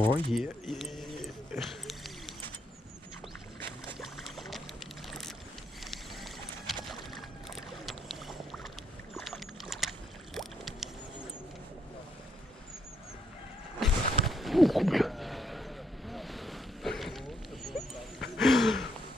О, є, є, є. є.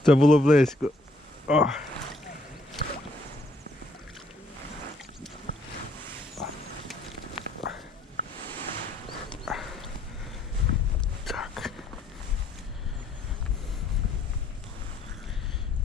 Це було близько. О.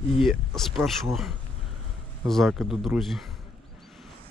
Є з першого закиду, друзі.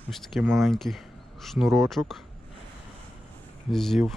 Ось такий маленький шнурочок. Зів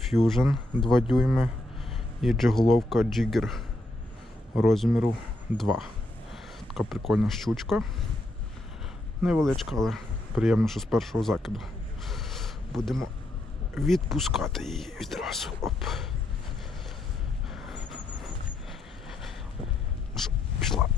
Fusion 2 дюйми і джиголовка Jigger розміру 2. Така прикольна щучка. Невеличка, але приємно, що з першого закиду. Будемо відпускати її відразу. Оп. Що, пішла.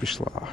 Пішла.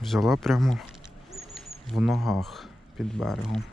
Взяла прямо в ногах під берегом.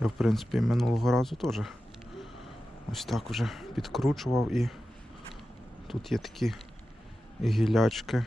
Я, в принципі, минулого разу теж ось так вже підкручував і тут є такі гілячки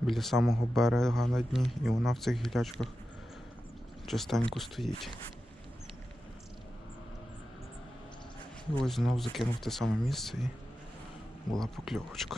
біля самого берега на дні, і вона в цих гілячках частенько стоїть. І ось знов закинув те саме місце і була покльовочка.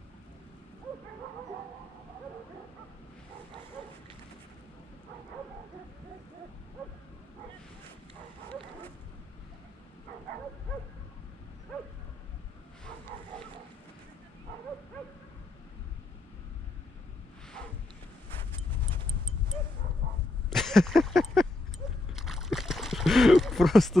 Просто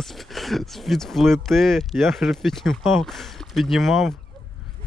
з-під плити. Я вже піднімав, піднімав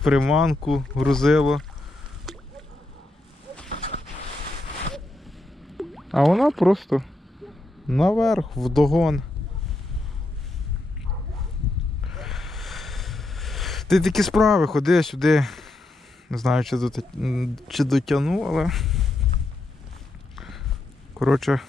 приманку, грузило. А вона просто наверх, вдогон. Ти такі справи, ходи сюди. Не знаю, чи дотягну, але. Коротше,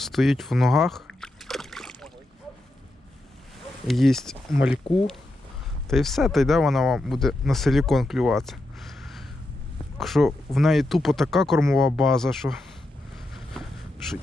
стоїть в ногах. Їсть мальку. Та й все, та йде вона вам буде на силікон клювати. що в неї тупо така кормова база, що, що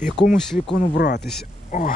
якому силікону братися. О,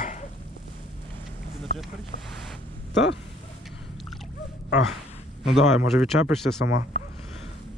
та? А, ну давай, може відчепишся сама.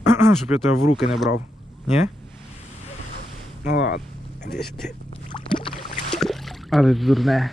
Щоб я тебе в руки не брав. Ні? Ну ладно. Десь ти. Але дурне.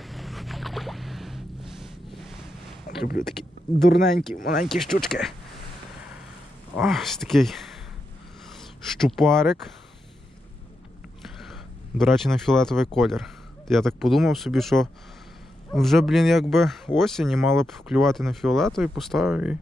Люблю такі дурненькі, маленькі щучки. Ось такий щупарик. До речі, на фіолетовий колір. Я так подумав собі, що вже, блін, якби осінь і мала б клювати на фіолетовий, поставив і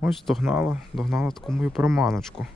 ось догнала, догнала таку мою приманочку.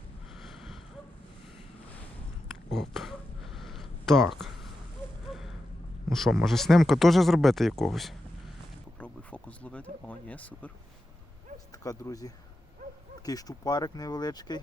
Оп. Так. Ну що, може снимка теж зробити якогось? Попробуй фокус зловити. О, є, супер. Така, друзі, такий щупарик невеличкий.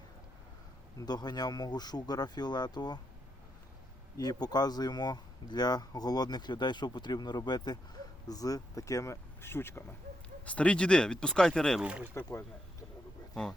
Доганяв мого шугара фіолетового. І показуємо для голодних людей, що потрібно робити з такими щучками. Старі діди, відпускайте рибу. Ось так ось треба робити. От.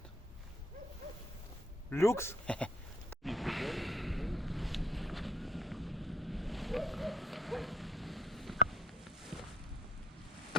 Люкс.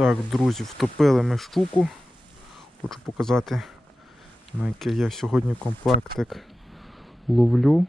Так, друзі, втопили ми щуку. Хочу показати, на який я сьогодні комплектик ловлю.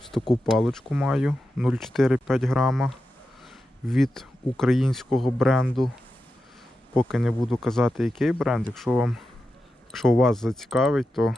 Ось таку паличку маю 0,4-5 грама від українського бренду. Поки не буду казати, який бренд. Якщо вам, якщо вас зацікавить, то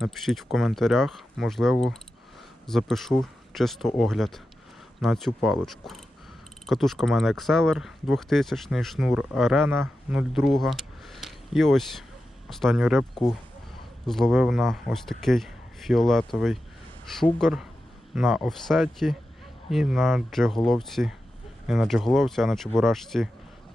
напишіть в коментарях, можливо, запишу чисто огляд на цю паличку. Катушка в мене Exceler 2000, шнур Arena 02. І ось останню рибку зловив на ось такий фіолетовий шугар на офсеті і на джеголовці, не на джеголовці, а на чебурашці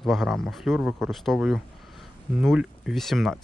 2 грама. Флюр використовую 0,18.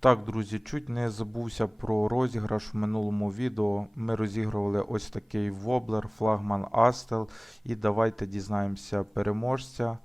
Так, друзі, чуть не забувся про розіграш в минулому відео. Ми розігрували ось такий воблер, флагман Астел. І давайте дізнаємося переможця,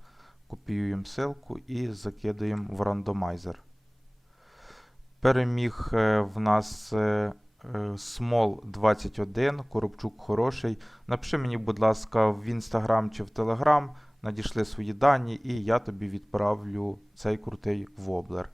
копіюємо ссылку і закидаємо в рандомайзер. Переміг е, в нас е, е, Смол 21, Коробчук хороший. Напиши мені, будь ласка, в інстаграм чи в телеграм, надійшли свої дані, і я тобі відправлю цей крутий воблер.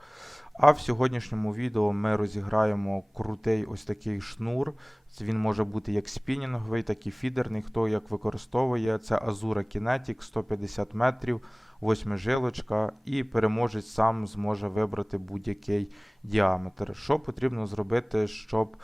А в сьогоднішньому відео ми розіграємо крутий ось такий шнур. Він може бути як спінінговий, так і фідерний. Хто як використовує, це Azura Kinetic 150 метрів, восьмижилочка, і переможець сам зможе вибрати будь-який діаметр. Що потрібно зробити, щоб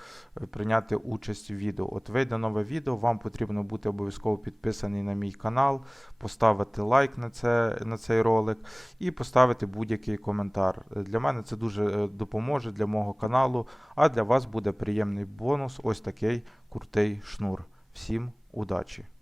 е, прийняти участь в відео? От вийде нове відео, вам потрібно бути обов'язково підписаний на мій канал, поставити лайк на, це, на цей ролик і поставити будь-який коментар. Для мене це дуже е, допоможе для мого каналу, а для вас буде приємний бонус. Ось такий крутий шнур. Всім удачі!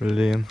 Блін.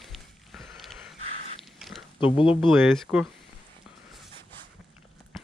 То було близько.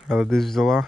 Але десь взяла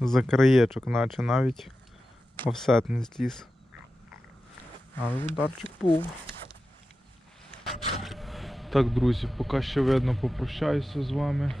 за краєчок, наче навіть офсет не зліз. Але ударчик був. Так, друзі, поки ще видно, попрощаюся з вами.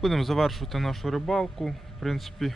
Будемо завершувати нашу рибалку. В принципі,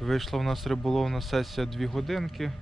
вийшла в нас риболовна сесія 2 годинки.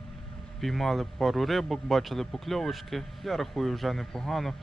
Спіймали пару рибок, бачили покльовочки. Я рахую вже непогано.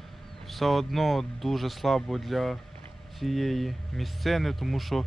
Все одно дуже слабо для цієї місцини, тому що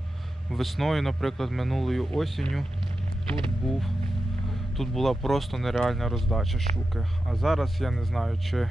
весною, наприклад, минулою осінню тут був. Тут була просто нереальна роздача щуки. А зараз я не знаю, чи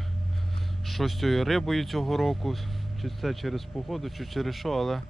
що з цією рибою цього року, чи це через погоду, чи через що, але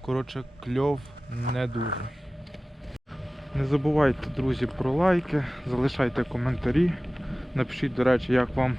коротше кльов не дуже. Не забувайте, друзі, про лайки, залишайте коментарі. Напишіть, до речі, як вам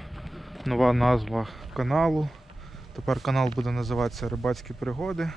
нова назва каналу. Тепер канал буде називатися Рибацькі пригоди.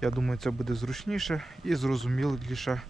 Я думаю, це буде зручніше і зрозуміліше,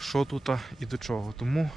що тут і до чого. Тому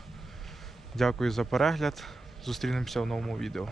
дякую за перегляд. Зустрінемося в новому відео.